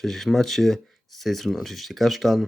Cześć macie, z tej strony oczywiście Kasztan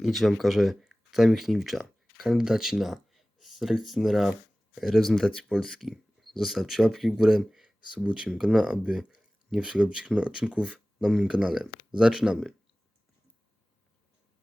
i dziś Wam każę Michniewicza, kandydaci na selekcjonera reprezentacji Polski. Zostawcie łapki w górę, subujcie kanał, aby nie przegapić odcinków na moim kanale. Zaczynamy.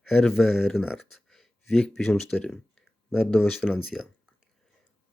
Hervé Renard, wiek 54, narodowość Francja.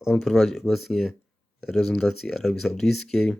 On prowadzi obecnie reprezentację Arabii Saudyjskiej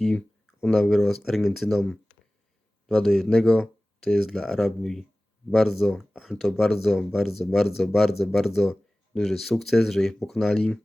i ona wygrała z Argentyną 2 do 1. To jest dla Arabii bardzo, ale to bardzo, bardzo, bardzo, bardzo, bardzo duży sukces, że ich pokonali.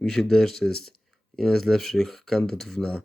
Mi się wydaje, że to jest jeden z lepszych kandydatów na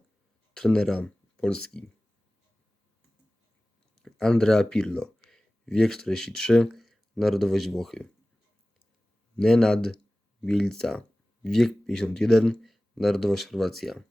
trenera Polski. Andrea Pirlo, wiek 43, narodowość Włochy. Nenad Bielca, wiek 51, narodowość Chorwacja.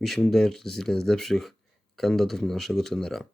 Mi się wydaje, że to jest jeden z lepszych kandydatów na naszego trenera.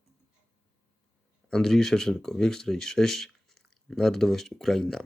Andrzej Szewczenko, wiek 46, narodowość Ukraina.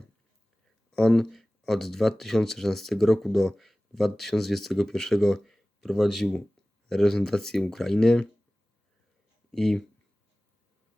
On od 2016 roku do 2021 prowadził reprezentację Ukrainy i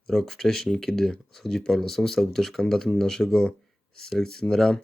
rok wcześniej, kiedy odchodził Paulo Sousa, był też kandydatem na naszego selekcjonera,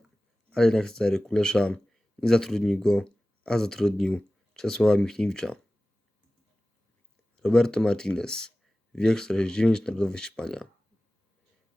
ale jednak stary Kulesza nie zatrudnił go, a zatrudnił Czesława Michniewicza. Roberto Martinez, wiek 49, narodowość Hiszpania.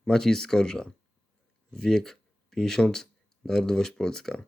Maciej Skorża, wiek 50, narodowość Polska.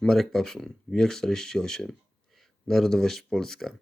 Marek Papszun, wiek 48, narodowość Polska.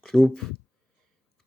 Klub,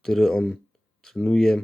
który on trenuje,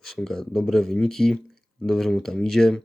osiąga dobre wyniki, dobrze mu tam idzie.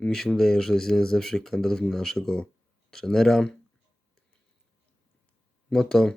Mi się wydaje, że jest jeden z lepszych kandydatów na naszego trenera. No to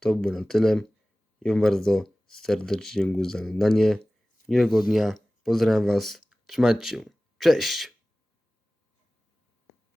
to było na tyle. I bardzo serdecznie dziękuję za oglądanie. Miłego dnia. Pozdrawiam Was. Trzymajcie się. Cześć!